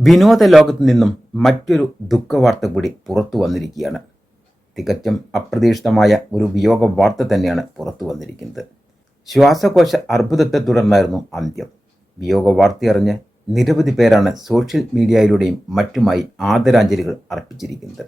വിനോദ ലോകത്ത് നിന്നും മറ്റൊരു ദുഃഖവാർത്ത കൂടി പുറത്തു വന്നിരിക്കുകയാണ്. തികച്ചും അപ്രതീക്ഷിതമായ ഒരു വിയോഗ വാർത്ത തന്നെയാണ് പുറത്തു വന്നിരിക്കുന്നത്. ശ്വാസകോശ അർബുദത്തെ തുടർന്നായിരുന്നു അന്ത്യം. വിയോഗ വാർത്തയറിഞ്ഞ് നിരവധി പേരാണ് സോഷ്യൽ മീഡിയയിലൂടെയും മറ്റുമായി ആദരാഞ്ജലികൾ അർപ്പിച്ചിരിക്കുന്നത്.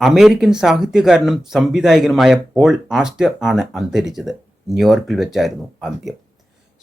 അമേരിക്കൻ സാഹിത്യകാരനും സംവിധായകനുമായ പോൾ ആസ്റ്റർ ആണ് അന്തരിച്ചത്. ന്യൂയോർക്കിൽ വെച്ചായിരുന്നു അന്ത്യം.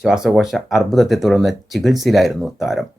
ശ്വാസകോശ അർബുദത്തെ തുടർന്ന് ചികിത്സയിലായിരുന്നു താരം.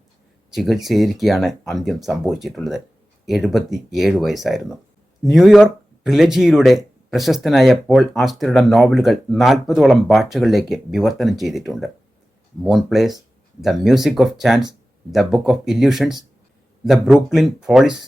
ചികിത്സയിരിക്കെയാണ് അന്ത്യം സംഭവിച്ചിട്ടുള്ളത്. എഴുപത്തി ഏഴ് വയസ്സായിരുന്നു. ന്യൂയോർക്ക് ട്രിലജിയിലൂടെ പ്രശസ്തനായ പോൾ ആസ്റ്ററുടെ നോവലുകൾ നാൽപ്പതോളം ഭാഷകളിലേക്ക് വിവർത്തനം ചെയ്തിട്ടുണ്ട്. Moon Palace the Music of Chance the Book of Illusions the Brooklyn Follies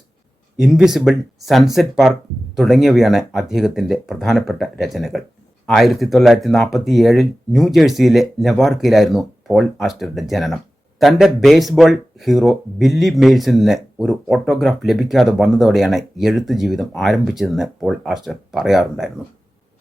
Invisible Sunset Park തുടങ്ങിയവയാണ് അദ്ദേഹത്തിന്റെ പ്രധാനപ്പെട്ട രചനകൾ. ആയിരത്തി തൊള്ളായിരത്തി നാൽപ്പത്തി ഏഴിൽ ന്യൂജേഴ്സിയിലെ നെവാർക്കയിലായിരുന്നു പോൾ ആസ്റ്ററുടെ ജനനം. തന്റെ ബേസ്ബോൾ ഹീറോ ബില്ലി മെയിൽസിൽ നിന്ന് ഒരു ഓട്ടോഗ്രാഫ് ലഭിക്കാതെ വന്നതോടെയാണ് എഴുത്ത് ജീവിതം ആരംഭിച്ചതെന്ന് പോൾ ആസ്റ്റർ പറയാറുണ്ടായിരുന്നു.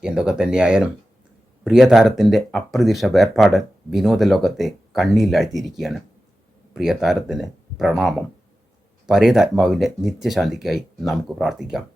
എന്തൊക്കെ തന്നെയായാലും പ്രിയ താരത്തിന്റെ അപ്രതീക്ഷ വേർപാട് വിനോദ ലോകത്തെ കണ്ണീരിലാഴ്ത്തിയിരിക്കുകയാണ്. പ്രിയ താരത്തിന് പ്രണാമം. പരേതാത്മാവിന്റെ നിത്യശാന്തിക്കായി നമുക്ക് പ്രാർത്ഥിക്കാം.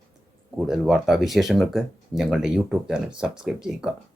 കൂടുതൽ വാർത്താവിശേഷങ്ങൾക്ക് ഞങ്ങളുടെ യൂട്യൂബ് ചാനൽ സബ്സ്ക്രൈബ് ചെയ്യുക.